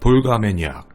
볼가 매니악.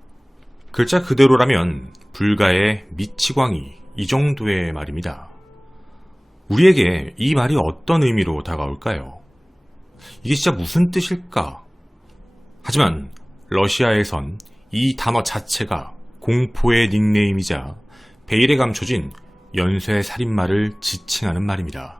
글자 그대로라면 불가의 미치광이 이 정도의 말입니다. 우리에게 이 말이 어떤 의미로 다가올까요? 이게 진짜 무슨 뜻일까? 하지만 러시아에선 이 단어 자체가 공포의 닉네임이자 베일에 감춰진 연쇄 살인마를 지칭하는 말입니다.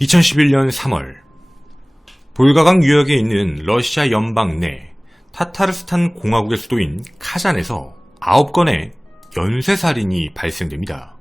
2011년 3월 볼가강 유역에 있는 러시아 연방 내 타타르스탄 공화국의 수도인 카잔에서 9건의 연쇄살인이 발생됩니다.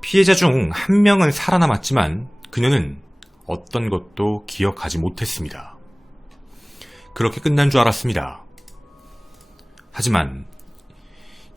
피해자 중 한 명은 살아남았지만 그녀는 어떤 것도 기억하지 못했습니다. 그렇게 끝난 줄 알았습니다. 하지만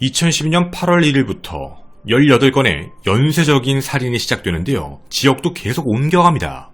2012년 8월 1일부터 18건의 연쇄적인 살인이 시작되는데요. 지역도 계속 옮겨갑니다.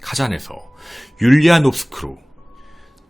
카잔에서 율리아노프스크로,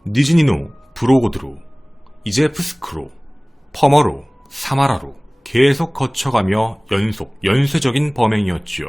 니즈니노 브로고드로, 이제프스크로, 퍼머로, 사마라로 계속 거쳐가며 연속, 연쇄적인 범행이었지요.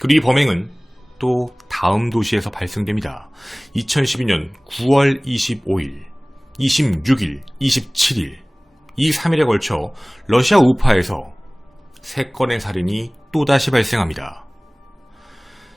그리고 이 범행은 또 다음 도시에서 발생됩니다. 2012년 9월 25일, 26일, 27일, 이 3일에 걸쳐 러시아 우파에서 3건의 살인이 또다시 발생합니다.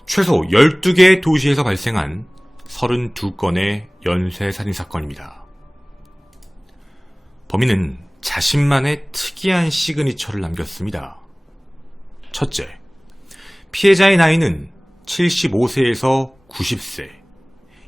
최소 12개의 도시에서 발생한 32건의 연쇄 살인 사건입니다. 범인은 자신만의 특이한 시그니처를 남겼습니다. 첫째, 피해자의 나이는 75세에서 90세,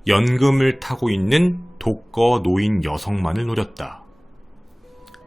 연금을 타고 있는 독거 노인 여성만을 노렸다.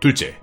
둘째,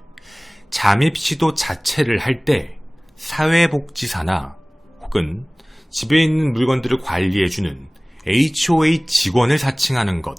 잠입 시도 자체를 할 때 사회복지사나 혹은 집에 있는 물건들을 관리해주는 HOA 직원을 사칭하는 것.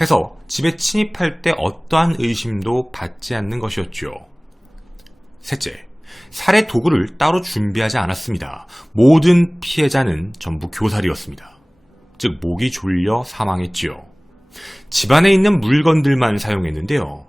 해서 집에 침입할 때 어떠한 의심도 받지 않는 것이었죠. 셋째, 살해 도구를 따로 준비하지 않았습니다. 모든 피해자는 전부 교살이었습니다. 즉, 목이 졸려 사망했지요. 집안에 있는 물건들만 사용했는데요.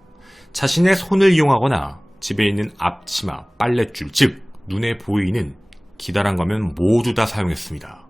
자신의 손을 이용하거나 집에 있는 앞치마, 빨랫줄, 즉, 눈에 보이는 기다란 거면 모두 다 사용했습니다.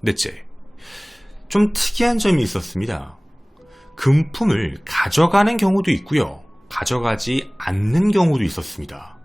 넷째, 좀 특이한 점이 있었습니다. 금품을 가져가는 경우도 있고요. 가져가지 않는 경우도 있었습니다.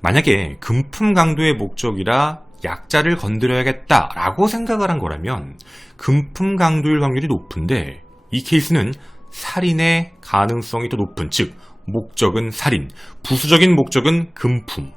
만약에 금품 강도의 목적이라 약자를 건드려야겠다라고 생각을 한 거라면 금품 강도일 확률이 높은데 이 케이스는 살인의 가능성이 더 높은 즉 목적은 살인, 부수적인 목적은 금품,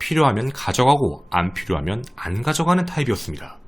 필요하면 가져가고 안 필요하면 안 가져가는 타입이었습니다.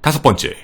다섯 번째,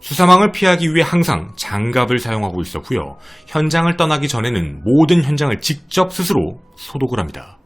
수사망을 피하기 위해 항상 장갑을 사용하고 있었고요. 현장을 떠나기 전에는 모든 현장을 직접 스스로 소독을 합니다.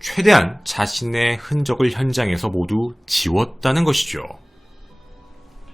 최대한 자신의 흔적을 현장에서 모두 지웠다는 것이죠.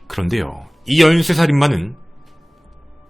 그런데요, 이 연쇄살인마는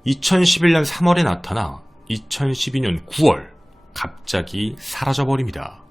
2011년 3월에 나타나 2012년 9월 갑자기 사라져버립니다.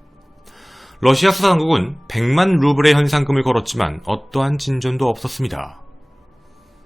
러시아 수사당국은 100만 루블의 현상금을 걸었지만 어떠한 진전도 없었습니다.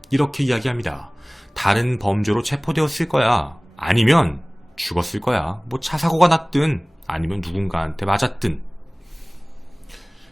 이렇게 이야기합니다. 다른 범죄로 체포되었을 거야. 아니면 죽었을 거야. 뭐 차 사고가 났든 아니면 누군가한테 맞았든.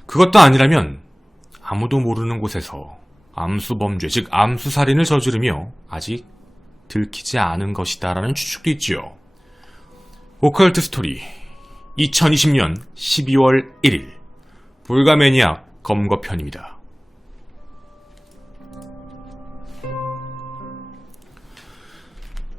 그것도 아니라면 아무도 모르는 곳에서 암수 범죄, 즉 암수 살인을 저지르며 아직 들키지 않은 것이다라는 추측도 있지요. 오컬트 스토리 2020년 12월 1일 불가매니악 검거편입니다.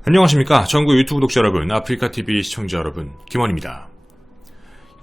안녕하십니까. 전국 유튜브 독자 여러분, 아프리카TV 시청자 여러분, 김원입니다.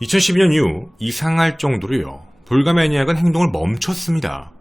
2012년 이후 이상할 정도로요, 불가매니악은 행동을 멈췄습니다.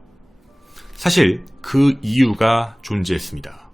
사실 그 이유가 존재했습니다.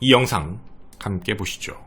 이 영상 함께 보시죠.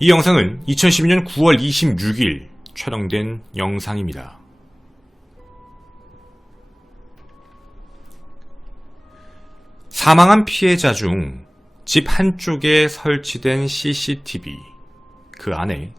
이 영상은 2012년 9월 26일 촬영된 영상입니다. 사망한 피해자 중 집 한쪽에 설치된 CCTV 그 안에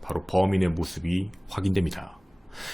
바로 범인의 모습이 확인됩니다.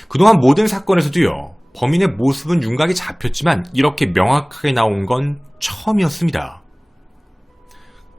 그동안 모든 사건에서도요, 범인의 모습은 윤곽이 잡혔지만 이렇게 명확하게 나온 건 처음이었습니다.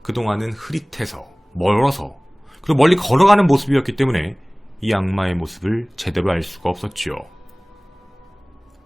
그동안은 흐릿해서, 멀어서, 그리고 멀리 걸어가는 모습이었기 때문에 이 악마의 모습을 제대로 알 수가 없었지요.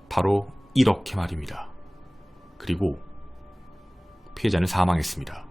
바로 이렇게 말입니다. 그리고 피해자는 사망했습니다.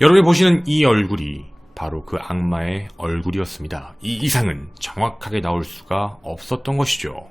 여러분이 보시는 이 얼굴이 바로 그 악마의 얼굴이었습니다. 이 이상은 정확하게 나올 수가 없었던 것이죠.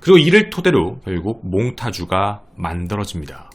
그리고 이를 토대로 결국 몽타주가 만들어집니다.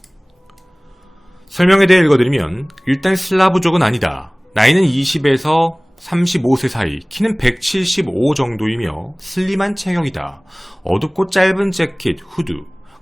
설명에 대해 읽어드리면 일단 슬라브족은 아니다. 나이는 20에서 35세 사이, 키는 175 정도이며 슬림한 체격이다. 어둡고 짧은 재킷, 후드,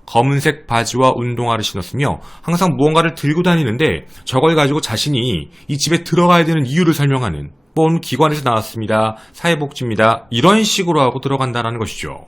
검은색 바지와 운동화를 신었으며 항상 무언가를 들고 다니는데 저걸 가지고 자신이 이 집에 들어가야 되는 이유를 설명하는 뭔 기관에서 나왔습니다. 사회복지입니다. 이런 식으로 하고 들어간다는 것이죠.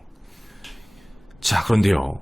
자, 그런데요.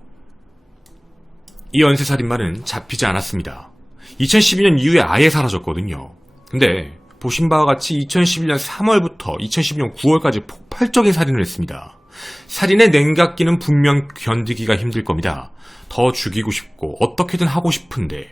이 연쇄살인마는 잡히지 않았습니다. 2012년 이후에 아예 사라졌거든요. 근데 보신 바와 같이 2011년 3월부터 2012년 9월까지 폭발적인 살인을 했습니다. 살인의 냉각기는 분명 견디기가 힘들 겁니다. 더 죽이고 싶고 어떻게든 하고 싶은데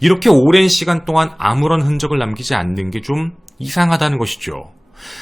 이렇게 오랜 시간 동안 아무런 흔적을 남기지 않는 게 좀 이상하다는 것이죠.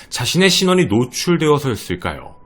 자신의 신원이 노출되어서였을까요?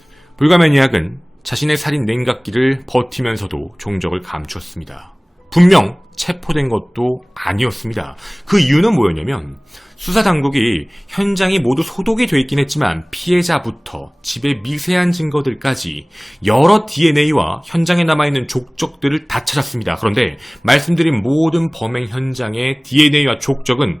불가매니악은 자신의 살인 냉각기를 버티면서도 종적을 감추었습니다. 분명 체포된 것도 아니었습니다. 그 이유는 뭐였냐면 수사 당국이 현장이 모두 소독이 돼 있긴 했지만 피해자부터 집의 미세한 증거들까지 여러 DNA와 현장에 남아 있는 족적들을 다 찾았습니다. 그런데 말씀드린 모든 범행 현장의 DNA와 족적은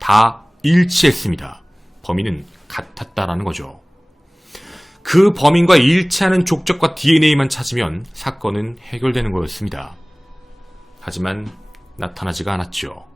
다 일치했습니다. 범인은 같았다라는 거죠. 그 범인과 일치하는 족적과 DNA만 찾으면 사건은 해결되는 거였습니다. 하지만 나타나지가 않았죠.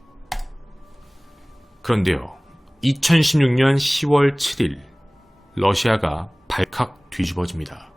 그런데요, 2016년 10월 7일, 러시아가 발칵 뒤집어집니다.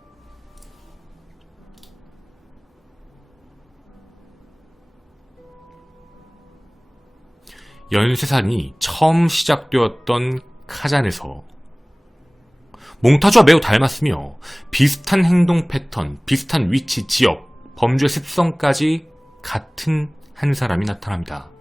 연쇄살인이 처음 시작되었던 카잔에서 몽타주와 매우 닮았으며 비슷한 행동 패턴, 비슷한 위치, 지역, 범죄 습성까지 같은 한 사람이 나타납니다.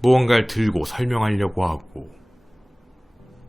무언가를 들고 설명하려고 하고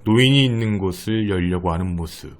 노인이 있는 곳을 열려고 하는 모습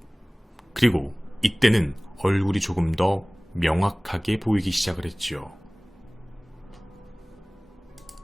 그리고 이때는 얼굴이 조금 더 명확하게 보이기 시작을 했지요.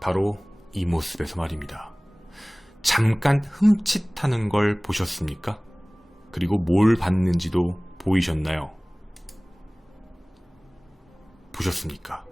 바로 이 모습에서 말입니다. 잠깐 흠칫하는 걸 보셨습니까? 그리고 뭘 봤는지도 보이셨나요? 보셨습니까?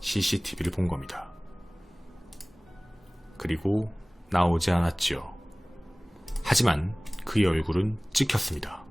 CCTV를 본 겁니다. 그리고 나오지 않았지요. 하지만 그의 얼굴은 찍혔습니다.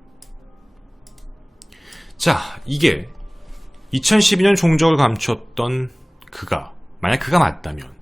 자, 이게 2012년 종적을 감췄던 그가, 만약 그가 맞다면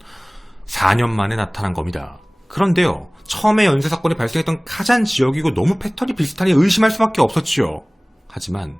4년 만에 나타난 겁니다. 그런데요, 처음에 연쇄 사건이 발생했던 카잔 지역이고 너무 패턴이 비슷하니 의심할 수밖에 없었지요. 하지만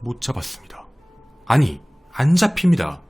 못 잡았습니다. 아니, 안 잡힙니다.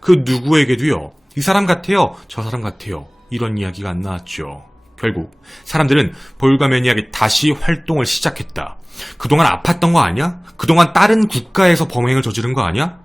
그 누구에게도요, 이 사람 같아요, 저 사람 같아요, 이런 이야기가 안 나왔죠. 결국 사람들은 볼가매니악이 다시 활동을 시작했다. 그동안 아팠던 거 아니야? 그동안 다른 국가에서 범행을 저지른 거 아니야?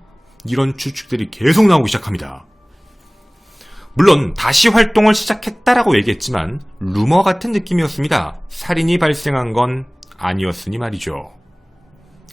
이런 추측들이 계속 나오기 시작합니다. 물론 다시 활동을 시작했다라고 얘기했지만 루머 같은 느낌이었습니다. 살인이 발생한 건 아니었으니 말이죠.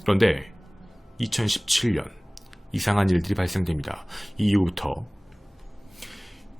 그런데 2017년 이상한 일들이 발생됩니다. 이후부터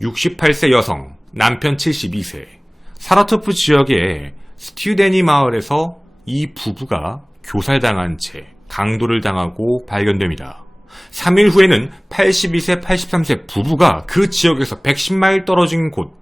68세 여성, 남편 72세, 사라토프 지역의 스튜데니 마을에서 이 부부가 교살당한 채 강도를 당하고 발견됩니다. 3일 후에는 82세, 83세 부부가 그 지역에서 110마일 떨어진 곳,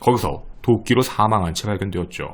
거기서 도끼로 사망한 채 발견되었죠.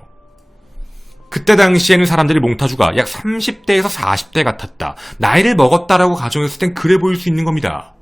그때 당시에는 사람들이 몽타주가 약 30대에서 40대 같았다. 나이를 먹었다라고 가정했을 땐 그래 보일 수 있는 겁니다.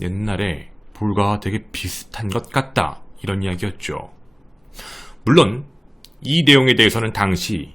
옛날에 볼과 되게 비슷한 것 같다. 이런 이야기였죠. 물론 이 내용에 대해서는 당시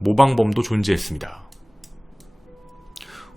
모방범도 존재했습니다.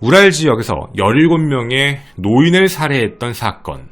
우랄 지역에서 17명의 노인을 살해했던 사건.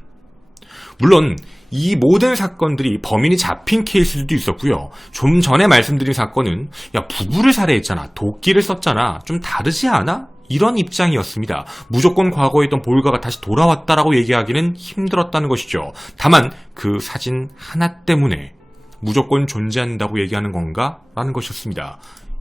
물론 이 모든 사건들이 범인이 잡힌 케이스들도 있었고요. 좀 전에 말씀드린 사건은 야 부부를 살해했잖아. 도끼를 썼잖아. 좀 다르지 않아? 이런 입장이었습니다. 무조건 과거에 있던 볼가가 다시 돌아왔다라고 얘기하기는 힘들었다는 것이죠. 다만 그 사진 하나 때문에 무조건 존재한다고 얘기하는 건가? 라는 것이었습니다.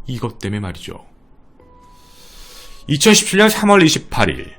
이것 때문에 말이죠. 2017년 3월 28일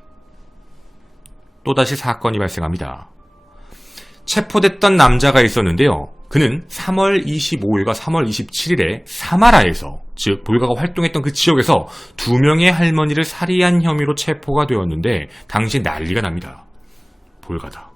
또다시 사건이 발생합니다. 체포됐던 남자가 있었는데요. 그는 3월 25일과 3월 27일에 사마라에서 즉 볼가가 활동했던 그 지역에서 두 명의 할머니를 살해한 혐의로 체포가 되었는데 당시 난리가 납니다. 볼가다.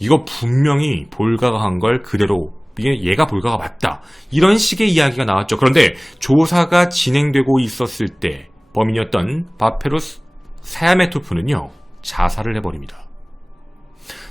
이거 분명히 볼가가 한 걸 그대로 이게 얘가 볼가가 맞다. 이런 식의 이야기가 나왔죠. 그런데 조사가 진행되고 있었을 때 범인이었던 바페로스 사야메토프는요. 자살을 해버립니다.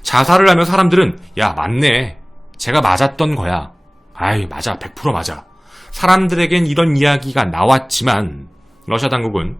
자살을 하면 사람들은 야 맞네. 제가 맞았던 거야. 아이 맞아 100% 맞아. 사람들에겐 이런 이야기가 나왔지만 러시아 당국은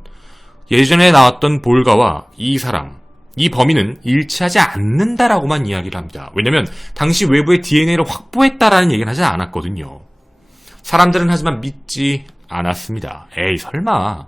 예전에 나왔던 볼가와 이 사람 이 범인은 일치하지 않는다라고만 이야기를 합니다. 왜냐면 당시 외부의 DNA를 확보했다라는 얘기는 하지 않았거든요. 사람들은 하지만 믿지 않았습니다. 에이 설마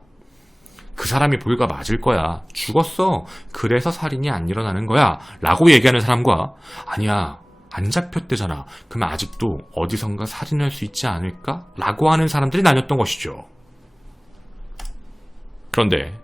그 사람이 볼가 맞을 거야. 죽었어. 그래서 살인이 안 일어나는 거야. 라고 얘기하는 사람과 아니야. 안 잡혔대잖아. 그러면 아직도 어디선가 살인할 수 있지 않을까? 라고 하는 사람들이 나뉘었던 것이죠. 그런데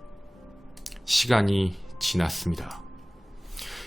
시간이 지났습니다.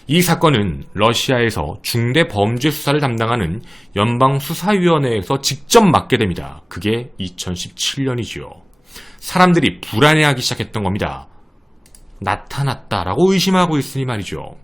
이 사건은 러시아에서 중대 범죄 수사를 담당하는 연방 수사위원회에서 직접 맡게 됩니다. 그게 2017년이지요. 사람들이 불안해하기 시작했던 겁니다. 나타났다라고 의심하고 있으니 말이죠.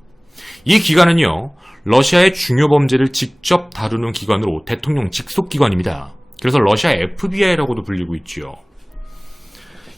이 기관은요, 러시아의 중요 범죄를 직접 다루는 기관으로 대통령 직속 기관입니다. 그래서 러시아 FBI라고도 불리고 있지요.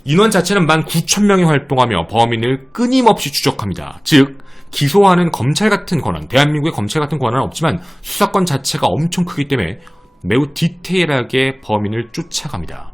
인원 자체는 19,000명이 활동하며 범인을 끊임없이 추적합니다. 즉, 기소하는 검찰 같은 권한, 대한민국의 검찰 같은 권한은 없지만 수사권 자체가 엄청 크기 때문에 매우 디테일하게 범인을 쫓아갑니다.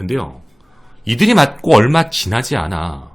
근데요, 이들이 맞고 얼마 지나지 않아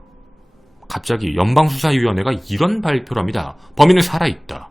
갑자기 연방수사위원회가 이런 발표를 합니다. 범인은 살아있다.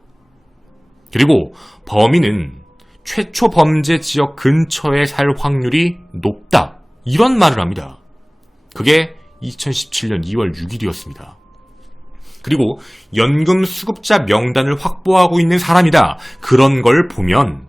그리고 범인은 최초 범죄 지역 근처에 살 확률이 높다. 이런 말을 합니다. 그게 2017년 2월 6일이었습니다. 그리고 연금 수급자 명단을 확보하고 있는 사람이다. 그런 걸 보면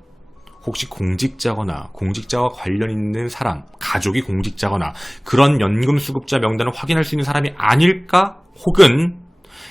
혹시 공직자거나 공직자와 관련 있는 사람, 가족이 공직자거나 그런 연금 수급자 명단을 확인할 수 있는 사람이 아닐까? 혹은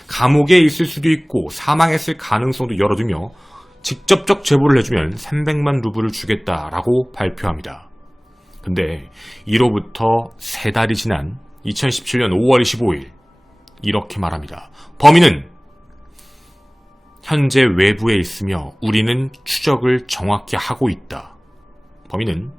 감옥에 있을 수도 있고 사망했을 가능성도 열어두며 직접적 제보를 해주면 300만 루블을 주겠다라고 발표합니다. 근데 이로부터 세 달이 지난 2017년 5월 25일 이렇게 말합니다. 범인은 현재 외부에 있으며 우리는 추적을 정확히 하고 있다. 범인은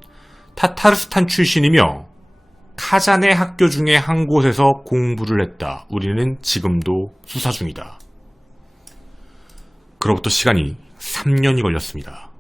타타르스탄 출신이며 카잔의 학교 중에 한 곳에서 공부를 했다. 우리는 지금도 수사 중이다. 그로부터 시간이 3년이 걸렸습니다.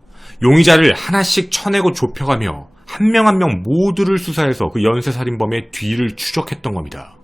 용의자를 하나씩 쳐내고 좁혀가며 한 명 한 명 모두를 수사해서 그 연쇄살인범의 뒤를 추적했던 겁니다.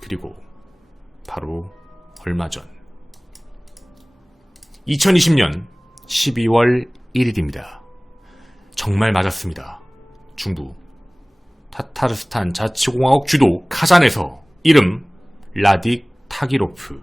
그리고 바로 얼마 전 2020년 12월 1일입니다. 정말 맞았습니다. 중부 타타르스탄 자치공화국 주도 카잔에서 이름 라딕 타기로프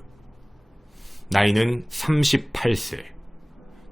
나이는 38세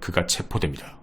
그가 체포됩니다.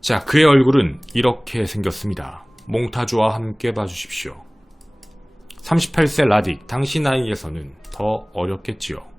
자 그의 얼굴은 이렇게 생겼습니다. 몽타주와 함께 봐주십시오. 38세 라딕 당시 나이에서는 더 어렵겠지요.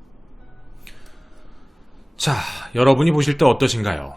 자, 여러분이 보실 때 어떠신가요?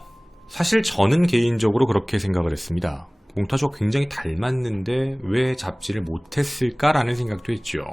사실 저는 개인적으로 그렇게 생각을 했습니다. 몽타주와 굉장히 닮았는데 왜 잡지를 못했을까라는 생각도 했죠.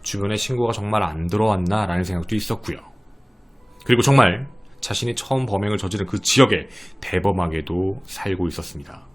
주변에 신고가 정말 안 들어왔나라는 생각도 있었고요. 그리고 정말 자신이 처음 범행을 저지른 그 지역에 대범하게도 살고 있었습니다.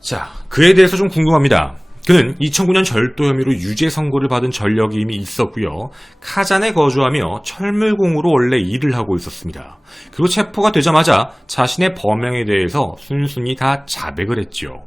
자, 그에 대해서 좀 궁금합니다. 그는 2009년 절도 혐의로 유죄 선고를 받은 전력이 이미 있었고요. 카잔에 거주하며 철물공으로 원래 일을 하고 있었습니다. 그리고 체포가 되자마자 자신의 범행에 대해서 순순히 다 자백을 했죠.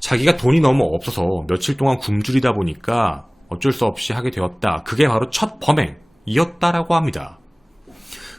자기가 돈이 너무 없어서 며칠 동안 굶주리다 보니까 어쩔 수 없이 하게 되었다. 그게 바로 첫 범행이었다라고 합니다.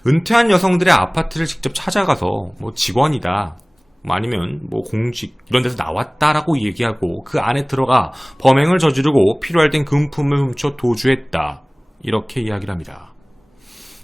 은퇴한 여성들의 아파트를 직접 찾아가서 뭐 직원이다, 아니면 뭐 공직 이런 데서 나왔다라고 얘기하고 그 안에 들어가 범행을 저지르고 필요할 땐 금품을 훔쳐 도주했다. 이렇게 이야기를 합니다.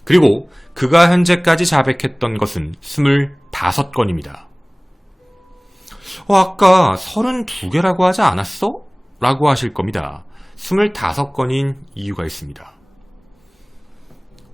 그리고 그가 현재까지 자백했던 것은 25건입니다. 어, 아까 32개라고 하지 않았어? 라고 하실 겁니다. 25건인 이유가 있습니다.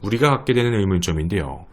우리가 갖게 되는 의문점인데요.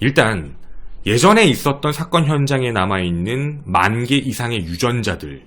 일단 예전에 있었던 사건 현장에 남아있는 만 개 이상의 유전자들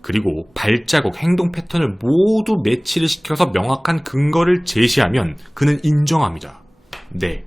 그리고 발자국, 행동 패턴을 모두 매치를 시켜서 명확한 근거를 제시하면 그는 인정합니다. 네.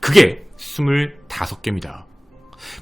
그게 25개입니다.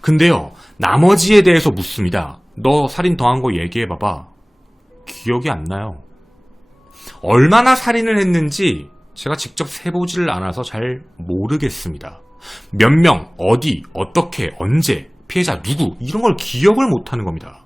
근데요, 나머지에 대해서 묻습니다. 너 살인 더한 거 얘기해봐봐. 기억이 안 나요. 얼마나 살인을 했는지 제가 직접 세보지를 않아서 잘 모르겠습니다. 몇 명, 어디, 어떻게, 언제, 피해자 누구, 이런 걸 기억을 못하는 겁니다.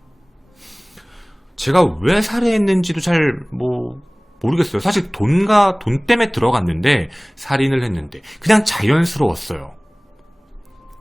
제가 왜 살해했는지도 잘, 뭐, 모르겠어요. 사실 돈과, 돈 때문에 들어갔는데, 살인을 했는데, 그냥 자연스러웠어요.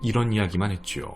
이런 이야기만 했지요.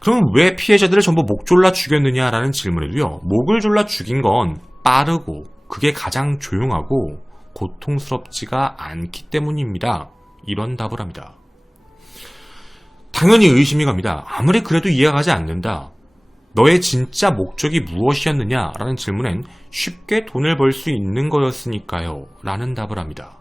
그럼 왜 피해자들을 전부 목 졸라 죽였느냐라는 질문에도요, 목을 졸라 죽인 건 빠르고, 그게 가장 조용하고, 고통스럽지가 않기 때문입니다. 이런 답을 합니다. 당연히 의심이 갑니다. 아무리 그래도 이해가 가지 않는다. 너의 진짜 목적이 무엇이었느냐? 라는 질문엔 쉽게 돈을 벌 수 있는 거였으니까요. 라는 답을 합니다.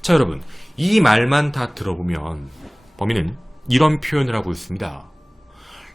자, 여러분. 이 말만 다 들어보면 범인은 이런 표현을 하고 있습니다.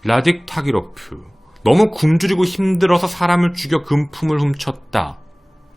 라딕 타기로프. 너무 굶주리고 힘들어서 사람을 죽여 금품을 훔쳤다.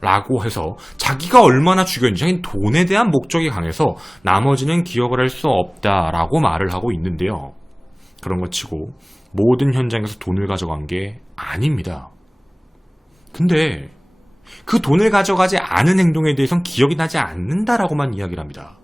라고 해서 자기가 얼마나 죽였는지 돈에 대한 목적이 강해서 나머지는 기억을 할 수 없다라고 말을 하고 있는데요. 그런 것 치고 모든 현장에서 돈을 가져간 게 아닙니다. 근데 그 돈을 가져가지 않은 행동에 대해선 기억이 나지 않는다라고만 이야기를 합니다.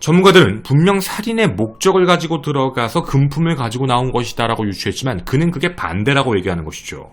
전문가들은 분명 살인의 목적을 가지고 들어가서 금품을 가지고 나온 것이다라고 유추했지만 그는 그게 반대라고 얘기하는 것이죠.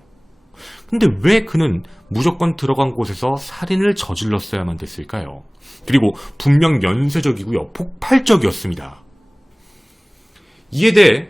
근데 왜 그는 무조건 들어간 곳에서 살인을 저질렀어야만 됐을까요? 그리고 분명 연쇄적이고요. 폭발적이었습니다. 이에 대해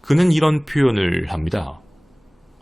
그는 이런 표현을 합니다.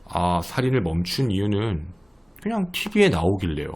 아, 살인을 멈춘 이유는 그냥 TV에 나오길래요.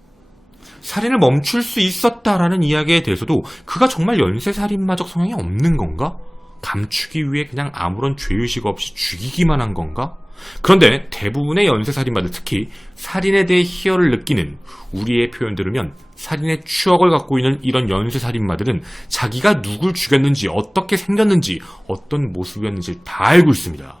살인을 멈출 수 있었다라는 이야기에 대해서도 그가 정말 연쇄살인마적 성향이 없는 건가? 감추기 위해 그냥 아무런 죄의식 없이 죽이기만 한 건가? 그런데 대부분의 연쇄살인마들 특히 살인에 대해 희열을 느끼는 우리의 표현 들으면 살인의 추억을 갖고 있는 이런 연쇄살인마들은 자기가 누굴 죽였는지 어떻게 생겼는지 어떤 모습이었는지 다 알고 있습니다.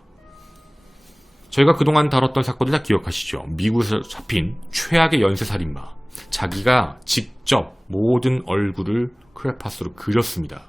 저희가 그동안 다뤘던 사건들 다 기억하시죠? 미국에서 잡힌 최악의 연쇄살인마. 자기가 직접 모든 얼굴을 크레파스로 그렸습니다.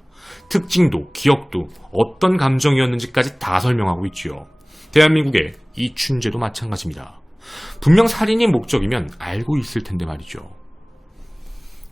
특징도 기억도 어떤 감정이었는지까지 다 설명하고 있지요. 대한민국의 이춘재도 마찬가지입니다. 분명 살인이 목적이면 알고 있을 텐데 말이죠.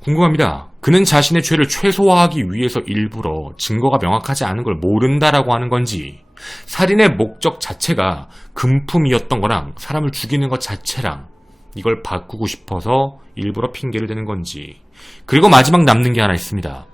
궁금합니다. 그는 자신의 죄를 최소화하기 위해서 일부러 증거가 명확하지 않은 걸 모른다라고 하는 건지, 살인의 목적 자체가 금품이었던 거랑 사람을 죽이는 것 자체랑 이걸 바꾸고 싶어서 일부러 핑계를 대는 건지, 그리고 마지막 남는 게 하나 있습니다.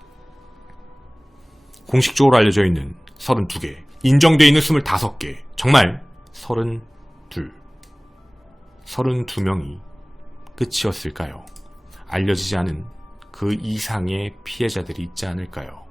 공식적으로 알려져 있는 32개, 인정되어 있는 25개, 정말 32, 32명이 끝이었을까요? 알려지지 않은 그 이상의 피해자들이 있지 않을까요?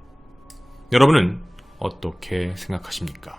여러분은 어떻게 생각하십니까?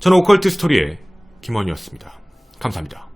저는 오컬트 스토리의 김원이었습니다. 감사합니다.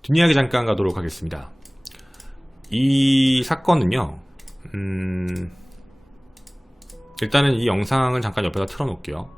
뒷이야기 잠깐 가도록 하겠습니다. 이 사건은요, 음, 일단은 이 영상을 잠깐 옆에다 틀어놓을게요.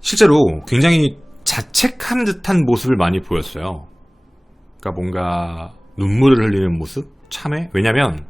실제로 굉장히 자책하는 듯한 모습을 많이 보였어요. 그러니까 뭔가 눈물을 흘리는 모습? 참회? 왜냐면,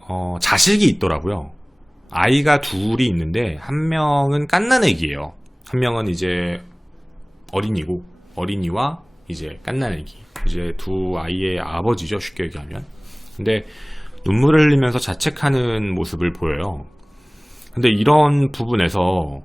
어, 자식이 있더라고요. 아이가 둘이 있는데, 한 명은 깐난 애기예요. 한 명은 이제 어린이고, 어린이와 이제 깐난 애기. 이제 두 아이의 아버지죠, 쉽게 얘기하면. 근데 눈물을 흘리면서 자책하는 모습을 보여요. 근데 이런 부분에서,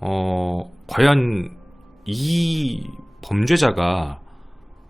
어, 과연 이 범죄자가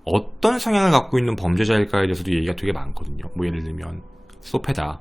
어떤 성향을 갖고 있는 범죄자일까에 대해서도 얘기가 되게 많거든요. 뭐 예를 들면, 소패다.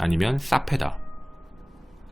아니면 사패다.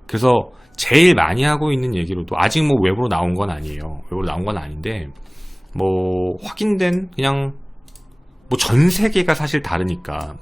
그래서 제일 많이 하고 있는 얘기로도 아직 뭐 외부로 나온 건 아니에요. 외부로 나온 건 아닌데 뭐 확인된 그냥 뭐 전 세계가 사실 다르니까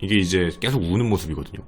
이게 이제 계속 우는 모습이거든요.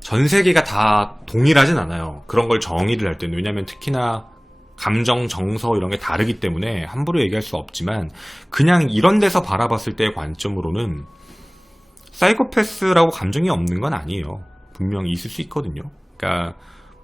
전 세계가 다 동일하진 않아요. 그런 걸 정의를 할 때는 왜냐하면 특히나 감정, 정서 이런 게 다르기 때문에 함부로 얘기할 수 없지만 그냥 이런 데서 바라봤을 때의 관점으로는 사이코패스라고 감정이 없는 건 아니에요. 분명히 있을 수 있거든요. 그러니까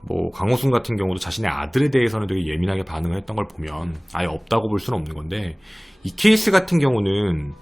뭐 강호순 같은 경우도 자신의 아들에 대해서는 되게 예민하게 반응을 했던 걸 보면 아예 없다고 볼 수는 없는 건데 이 케이스 같은 경우는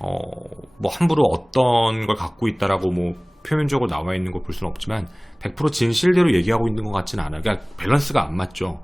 어 뭐 함부로 어떤 걸 갖고 있다라고 뭐 표면적으로 나와 있는 걸 볼 수는 없지만 100% 진실대로 얘기하고 있는 것 같지는 않아요. 그러니까 밸런스가 안 맞죠.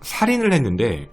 살인을 했는데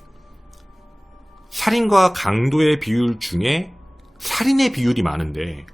살인과 강도의 비율 중에 살인의 비율이 많은데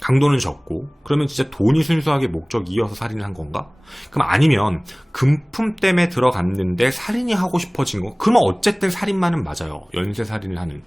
강도는 적고 그러면 진짜 돈이 순수하게 목적이어서 살인을 한 건가? 그럼 아니면 금품 때문에 들어갔는데 살인이 하고 싶어진 거? 그러면 어쨌든 살인만은 맞아요. 연쇄 살인을 하는.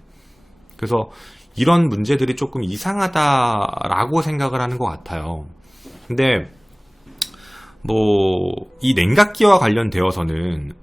그래서 이런 문제들이 조금 이상하다라고 생각을 하는 것 같아요. 근데 뭐 이 냉각기와 관련되어서는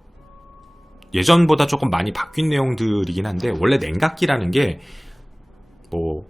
예전보다 조금 많이 바뀐 내용들이긴 한데 원래 냉각기라는 게 뭐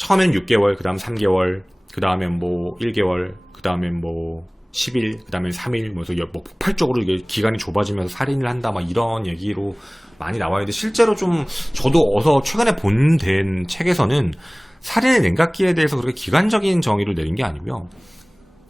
처음엔 6개월, 그 다음 3개월, 그 다음엔 뭐 1개월, 그 다음엔 뭐 10일, 그 다음엔 3일, 뭐, 뭐 폭발적으로 이게 기간이 좁아지면서 살인을 한다, 막 이런 얘기로 많이 나와 있는데, 실제로 좀, 저도 어서 최근에 본 된 책에서는 살인의 냉각기에 대해서 그렇게 기관적인 정의를 내린 게 아니고요.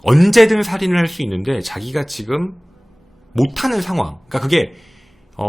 언제든 살인을 할 수 있는데, 자기가 지금 못하는 상황. 그러니까 그게, 어,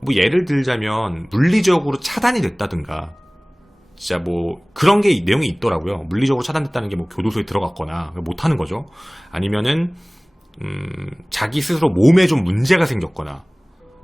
뭐 예를 들자면, 물리적으로 차단이 됐다든가, 진짜 뭐 그런 게 내용이 있더라고요. 물리적으로 차단됐다는 게 뭐 교도소에 들어갔거나 못 하는 거죠. 아니면은 음, 자기 스스로 몸에 좀 문제가 생겼거나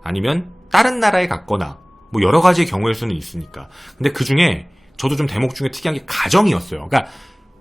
아니면 다른 나라에 갔거나 뭐 여러 가지의 경우일 수는 있으니까. 근데 그 중에 저도 좀 대목 중에 특이한 게 가정이었어요. 그러니까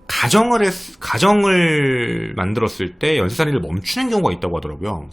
가정을 했, 가정을 만들었을 때 연쇄살인을 멈추는 경우가 있다고 하더라고요.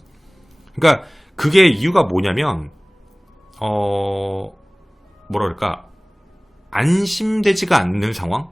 그러니까 그게 이유가 뭐냐면 어 그럴까 안심되지가 않는 상황?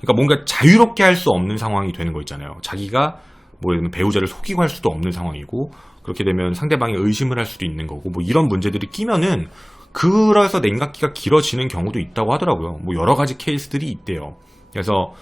그러니까 뭔가 자유롭게 할 수 없는 상황이 되는 거 있잖아요. 자기가 뭐 배우자를 속이고 할 수도 없는 상황이고 그렇게 되면 상대방이 의심을 할 수도 있는 거고 뭐 이런 문제들이 끼면은 그래서 냉각기가 길어지는 경우도 있다고 하더라고요. 뭐 여러 가지 케이스들이 있대요. 그래서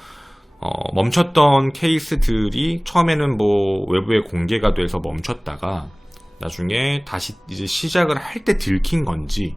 어, 멈췄던 케이스들이 처음에는 뭐 외부에 공개가 돼서 멈췄다가 나중에 다시 이제 시작을 할 때 들킨 건지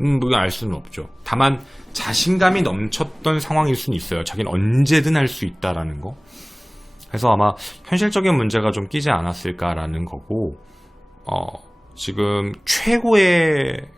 음, 알 수는 없죠. 다만 자신감이 넘쳤던 상황일 수는 있어요. 자기는 언제든 할 수 있다라는 거. 그래서 아마 현실적인 문제가 좀 끼지 않았을까라는 거고, 어, 지금 최고의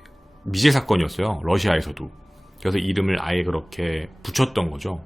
미제 사건이었어요. 러시아에서도. 그래서 이름을 아예 그렇게 붙였던 거죠.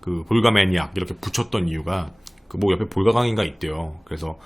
그 볼가매니악 이렇게 붙였던 이유가 그 뭐 옆에 볼가강인가 있대요. 그래서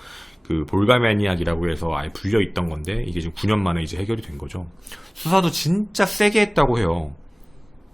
그 볼가매니악이라고 해서 아예 불려 있던 건데 이게 지금 9년 만에 이제 해결이 된 거죠. 수사도 진짜 세게 했다고 해요.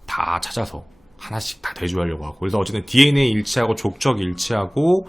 다 찾아서 하나씩 다 대조하려고 하고 그래서 어쨌든 DNA 일치하고 족적 일치하고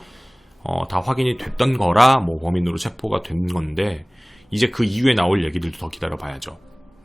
어, 다 확인이 됐던 거라 뭐 범인으로 체포가 된 건데 이제 그 이후에 나올 얘기들도 더 기다려 봐야죠.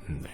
음, 네.